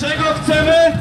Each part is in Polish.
Czego chcemy?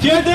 Kiedy?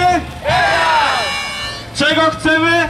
Czego chcemy?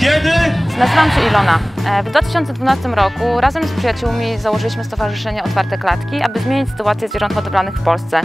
Kiedy? Nazywam się Ilona. E, W 2012 roku razem z przyjaciółmi założyliśmy Stowarzyszenie Otwarte Klatki, aby zmienić sytuację zwierząt hodowlanych w Polsce.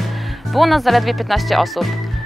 Było nas zaledwie 15 osób.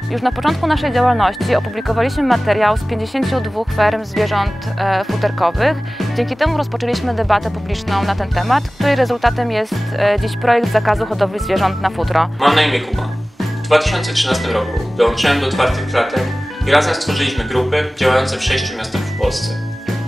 Już na początku naszej działalności opublikowaliśmy materiał z 52 ferm zwierząt e, futerkowych. Dzięki temu rozpoczęliśmy debatę publiczną na ten temat, której rezultatem jest e, dziś projekt zakazu hodowli zwierząt na futro. Mam na imię Kuba. W 2013 roku dołączyłem do otwartych klatek i razem stworzyliśmy grupy działające w sześciu miastach w Polsce.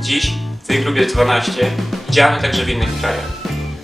Dziś w tej grupie jest 12 i działamy także w innych krajach.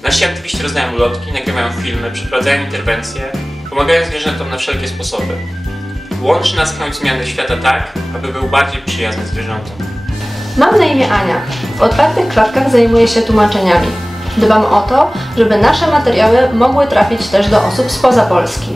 Nasi aktywiści rozdają ulotki, nagrywają filmy, przeprowadzają interwencje, pomagają zwierzętom na wszelkie sposoby. Łączy nas chęć zmiany świata tak, aby był bardziej przyjazny zwierzętom. Mam na imię Ania. W otwartych klatkach zajmuję się tłumaczeniami. Dbam o to, żeby nasze materiały mogły trafić też do osób spoza Polski.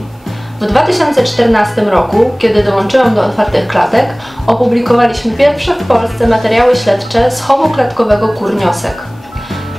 W 2014 roku, kiedy dołączyłam do otwartych klatek, opublikowaliśmy pierwsze w Polsce materiały śledcze z chowu klatkowego Kurniosek.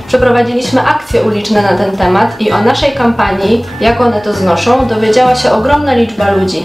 Przeprowadziliśmy akcje uliczne na ten temat i o naszej kampanii, jak one to znoszą, dowiedziała się ogromna liczba ludzi.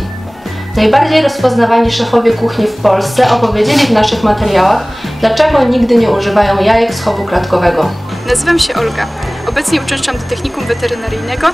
Najbardziej rozpoznawani szefowie kuchni w Polsce opowiedzieli w naszych materiałach, dlaczego nigdy nie używają jajek z chowu klatkowego. Nazywam się Olga. Obecnie uczęszczam do technikum weterynaryjnego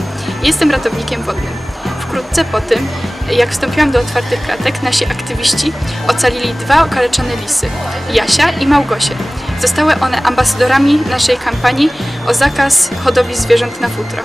i jestem ratownikiem wodnym. Wkrótce po tym, jak wstąpiłam do otwartych klatek, nasi aktywiści ocalili dwa okaleczone lisy, Jasia i Małgosię. Zostały one ambasadorami naszej kampanii o zakaz hodowli zwierząt na futro.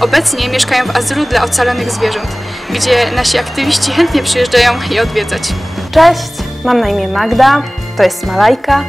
Obecnie mieszkają w azylu dla ocalonych zwierząt, gdzie nasi aktywiści chętnie przyjeżdżają je odwiedzać. Cześć, mam na imię Magda, to jest Malajka.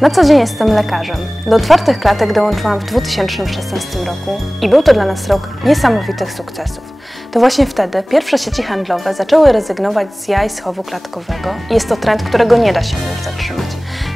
Na co dzień jestem lekarzem. Do otwartych klatek dołączyłam w 2016 roku i był to dla nas rok niesamowitych sukcesów. To właśnie wtedy pierwsze sieci handlowe zaczęły rezygnować z jaj z chowu klatkowego i jest to trend, którego nie da się już zatrzymać.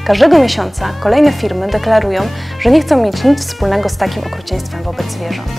Każdego miesiąca kolejne firmy deklarują, że nie chcą mieć nic wspólnego z takim okrucieństwem wobec zwierząt.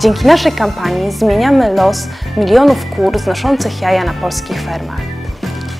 Dzięki naszej kampanii zmieniamy los milionów kur znoszących jaja na polskich fermach.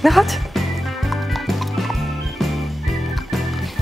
No chodź.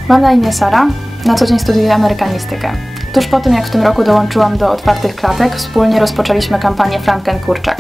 Mam na imię Sara, na co dzień studiuję amerykanistykę. Tuż po tym, jak w tym roku dołączyłam do otwartych klatek, wspólnie rozpoczęliśmy kampanię Franken Kurczak.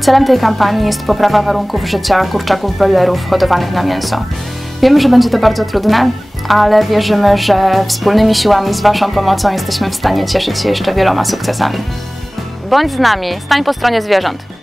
Celem tej kampanii jest poprawa warunków życia kurczaków broilerów hodowanych na mięso. Wiemy, że będzie to bardzo trudne, ale wierzymy, że wspólnymi siłami z Waszą pomocą jesteśmy w stanie cieszyć się jeszcze wieloma sukcesami. Bądź z nami, stań po stronie zwierząt.